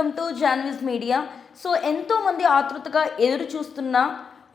Welcome to Janvi's media. So ఎంతోమంది ఆతృతగా ఎదురు చూస్తున్న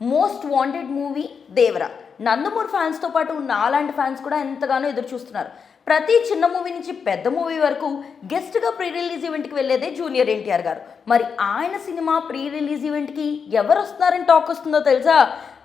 most wanted movie Devara. Nandamuri ఫ్యాన్స్తో పాటు నాలాంటి ఫ్యాన్స్ కూడా ఎంతగానో ఎదురు చూస్తున్నారు. ప్రతి చిన్న మూవీ నుంచి పెద్ద మూవీ వరకు గెస్ట్గా ప్రీ రిలీజ్ ఈవెంట్కి వెళ్ళేదే జూనియర్ ఎన్టీఆర్ గారు. మరి ఆయన సినిమా ప్రీ రిలీజ్ ఈవెంట్కి ఎవరు వస్తున్నారని టాక్ వస్తుందో తెలుసా?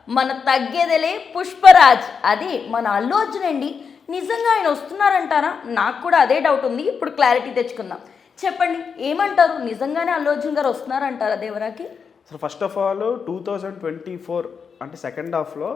మన తగ్గేదేలే పుష్పరాజ్. అది మన అల్లు అర్జున్ అండి. నిజంగా ఆయన వస్తున్నారంటారా? నాకు కూడా అదే డౌట్ ఉంది. ఇప్పుడు క్లారిటీ తెచ్చుకుందాం. చెప్పండి. ఏమంటారు? నిజంగానే అల్లు అర్జున్ గారు వస్తున్నారంటారా దేవరాకి? అసలు first of all two thousand twenty four అంటే సెకండ్ హాఫ్లో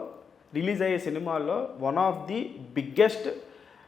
రిలీజ్ అయ్యే సినిమాల్లో one of the biggest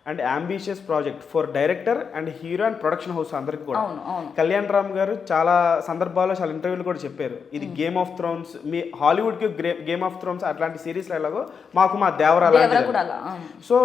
and ambitious project for director and hero and production house అందరికి కూడా. కళ్యాణ్ రామ్ గారు చాలా సందర్భాల్లో చాలా ఇంటర్వ్యూలు కూడా చెప్పారు. ఇది గేమ్ ఆఫ్ థ్రోన్స్ మీ హాలీవుడ్కి గేమ్ ఆఫ్ థ్రోన్స్ అట్లాంటి సిరీస్లు ఎలాగో మాకు మా దేవరా దేవరా లాంటిది. కూడా అలా అవును. సో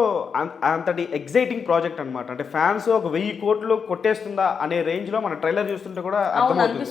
అంతటి ఎగ్జైటింగ్ ప్రాజెక్ట్ అన్నమాట. అంటే ఫ్యాన్స్ ఒక వెయ్యి కోట్లు కొట్టేస్తుందా అనే రేంజ్లో మన ట్రైలర్ చూస్తుంటే కూడా అర్థమవుతుంది.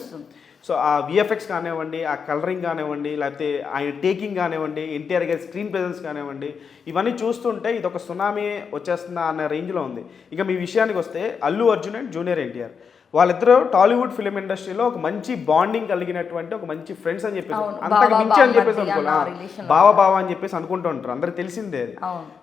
సో ఆ విఎఫ్ఎక్స్ కానివ్వండి ఆ కలరింగ్ కానివ్వండి లేకపోతే ఆయన టేకింగ్ కానివ్వండి ఎన్టీఆర్ గారి స్క్రీన్ ప్రెజెన్స్ కానివ్వండి ఇవన్నీ చూస్తుంటే ఇది ఒక సునామీ వచ్చేస్తుందా అన్న రేంజ్లో ఉంది. ఇక మీ విషయానికి వస్తే అల్లు అర్జున్ అండ్ జూనియర్ ఎన్టీఆర్. వాళ్ళిద్దరూ టాలీవుడ్ ఫిలిం ఇండస్ట్రీలో ఒక మంచి బాండింగ్ కలిగినటువంటి ఒక మంచి ఫ్రెండ్స్ అని చెప్పేసి. అంతకు మించి అని చెప్పేసి బామ్మర్ది అనుకోలే అన్న relation లో బావ బావ అని చెప్పేసి అనుకుంటూ ఉంటారు. అందరికి తెలిసిందే అది.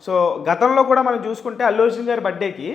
సో గతంలో కూడా మనం చూసుకుంటే అల్లు అర్జున్ గారి బర్త్డేకి.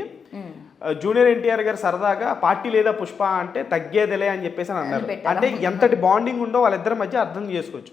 జూనియర్ ఎన్టీఆర్ గారు సరదాగా పార్టీ లేదా పుష్ప అంటే తగ్గేదిలే అని చెప్పేసి అని అన్నారు. అంటే ఎంతటి బాండింగ్ ఉందో వాళ్ళిద్దరి మధ్య అర్థం చేసుకోవచ్చు.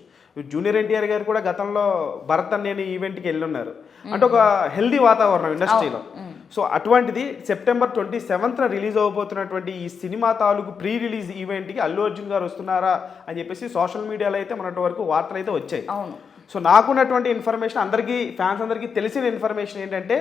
జూనియర్ ఎన్టీఆర్ గారు కూడా గతంలో భరత్ అనే ఈవెంట్కి వెళ్ళున్నారు. అంటే ఒక హెల్దీ వాతావరణం ఇండస్ట్రీలో సో అటువంటిది సెప్టెంబర్ ట్వంటీ సెవెంత్న రిలీజ్ అవబోతున్నటువంటి ఈ సినిమా తాలూకు ప్రీ రిలీజ్ ఈవెంట్కి అల్లు అర్జున్ గారు వస్తున్నారా అని చెప్పేసి సోషల్ మీడియాలో అయితే మొన్నటి వరకు వార్తలు అయితే వచ్చాయి. సో నాకున్నటువంటి ఇన్ఫర్మేషన్ అందరికీ ఫ్యాన్స్ అందరికీ తెలిసిన ఇన్ఫర్మేషన్ ఏంటంటే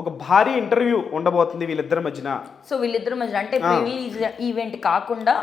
ఒక భారీ ఇంటర్వ్యూ ఉండబోతుంది వీళ్ళిద్దరి మధ్యన. సో వీళ్ళిద్దరు మధ్య అంటే ఈవెంట్ కాకుండా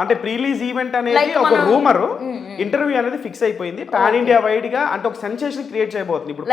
అంటే ప్రీలీజ్ ఈవెంట్ అనేది ఒక రూమర్ ఇంటర్వ్యూ అనేది ఫిక్స్ అయిపోయింది. పాన్ ఇండియా వైడ్గా అంటే ఒక సెన్సేషన్ క్రియేట్ చేయబోతుంది. ఇప్పుడు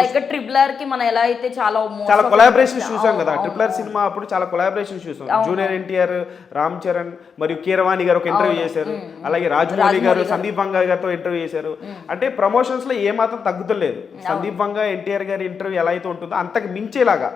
లైక్కి మనం ఎలా అయితే చాలా చాలా కొలాబరేషన్ చూసాం కదా. అవును, ట్రిపుల్ ఆర్ సినిమా అప్పుడు చాలా కొలాబరేషన్ చూసాం. జూనియర్ ఎన్టీఆర్ రామ్ చరణ్ మరియు కీరవాణి గారు ఒక ఇంటర్వ్యూ చేశారు. అలాగే రాజమౌళి గారు సందీప్ వంగా గారితో ఇంటర్వ్యూ చేశారు. అంటే ప్రమోషన్స్లో ఏ మాత్రం తగ్గుతలేదు. సందీప్ వంగా ఎన్టీఆర్ గారి ఇంటర్వ్యూ ఎలా అయితే ఉంటుందో అంతకు మించేలాగా.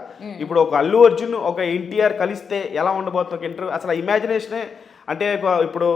ఇప్పుడు ఒక అల్లు అర్జున్ ఒక ఎన్టీఆర్ కలిస్తే ఎలా ఉండబోతుంది ఒక ఇంటర్వ్యూ అసలు ఇమాజినేషనే అంటే ఇప్పుడు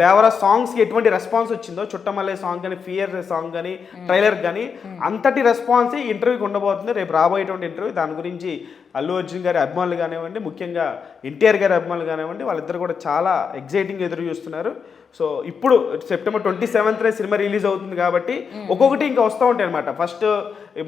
దేవర సాంగ్స్కి ఎటువంటి రెస్పాన్స్ వచ్చిందో చుట్టమల్లే సాంగ్ కానీ ఫియర్ సాంగ్ కానీ ట్రైలర్ కానీ అంతటి రెస్పాన్స్ ఈ ఇంటర్వ్యూకి ఉండబోతుంది. రేపు రాబోయేటువంటి ఇంటర్వ్యూ దాని గురించి అల్లు అర్జున్ గారి అభిమానులు కానివ్వండి ముఖ్యంగా ఎన్టీఆర్ గారి అభిమానులు కానివ్వండి వాళ్ళిద్దరు కూడా చాలా ఎగ్జైటింగ్ ఎదురు చూస్తున్నారు. సో ఇప్పుడు September twenty seventh cinema release అవుతుంది కాబట్టి ఒక్కొక్కటి ఇంకా వస్తూ ఉంటాయి అనమాట ఫస్ట్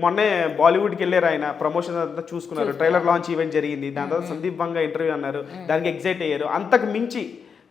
మొన్నే బాలీవుడ్కి వెళ్ళారు ఆయన ప్రమోషన్ అంతా చూసుకున్నారు. ట్రైలర్ లాంచ్ ఈవెంట్ జరిగింది. దాని తర్వాత సందీప్ ఇంటర్వ్యూ అన్నారు. దానికి ఎగ్జైట్ అయ్యారు. అంతకు మించి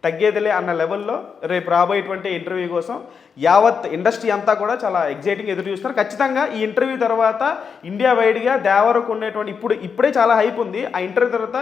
తగ్గేదిలే అన్న లెవెల్లో రేపు రాబోయేటువంటి ఇంటర్వ్యూ కోసం యావత్ ఇండస్ట్రీ అంతా కూడా చాలా ఎగ్జైటింగ్ ఎదురు చూస్తున్నారు. ఖచ్చితంగా ఈ ఇంటర్వ్యూ తర్వాత ఇండియా వైడ్గా దేవరకు ఉండేటువంటి ఇప్పుడు ఇప్పుడే చాలా హైప్ ఉంది. ఆ ఇంటర్వ్యూ తర్వాత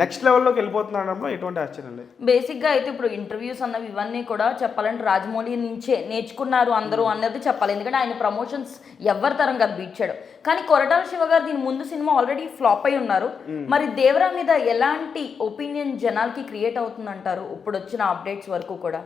నెక్స్ట్ లెవెల్లోకి వెళ్ళిపోతుండడంలో ఎటువంటి ఆశ్చర్యం లేదు. బేసిక్గా అయితే ఇప్పుడు ఇంటర్వ్యూస్ అన్నవి ఇవన్నీ కూడా చెప్పాలంటే రాజమౌళి నుంచే నేర్చుకున్నారు అందరూ అన్నది చెప్పాలి. ఎందుకంటే ఆయన ప్రమోషన్స్ ఎవరి తరం కాదు బీట్ చేయడం. కానీ కొరటాల శివ గారు దీని ముందు సినిమా ఆల్రెడీ ఫ్లాప్ అయి ఉన్నారు. మరి దేవరా మీద ఎలాంటి ఒపీనియన్ జనాలకి క్రియేట్ అవుతుందంటారు? ఇప్పుడు వచ్చిన అప్డేట్స్ వరకు కూడా?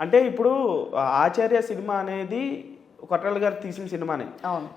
అంటే ఇప్పుడు ఆచార్య సినిమా అనేది కొట్టాల గారు తీసిన సినిమానే.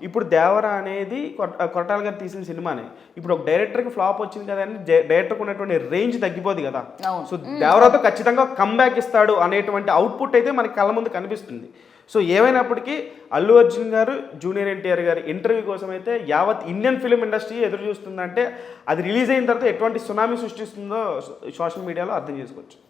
ఇప్పుడు దేవర అనేది కొట్- కొట్టాల గారు తీసిన సినిమానే. ఇప్పుడు ఒక డైరెక్టర్కి ఫ్లాప్ వచ్చింది కదా అని డైరెక్టర్కి ఉన్నటువంటి రేంజ్ తగ్గిపోదు కదా. సో దేవరాతో ఖచ్చితంగా కమ్బ్యాక్ ఇస్తాడు అనేటువంటి అవుట్పుట్ అయితే మనకి కళ్ళ ముందు కనిపిస్తుంది. సో ఏమైనప్పటికీ అల్లు అర్జున్ గారు జూనియర్ ఎన్టీఆర్ గారి ఇంటర్వ్యూ కోసం అయితే యావత్ ఇండియన్ ఫిలిం ఇండస్ట్రీ ఎదురు చూస్తుందంటే అది రిలీజ్ అయిన తర్వాత ఎటువంటి సునామీ సృష్టిస్తుందో సోషల్ మీడియాలో అర్థం చేసుకోవచ్చు.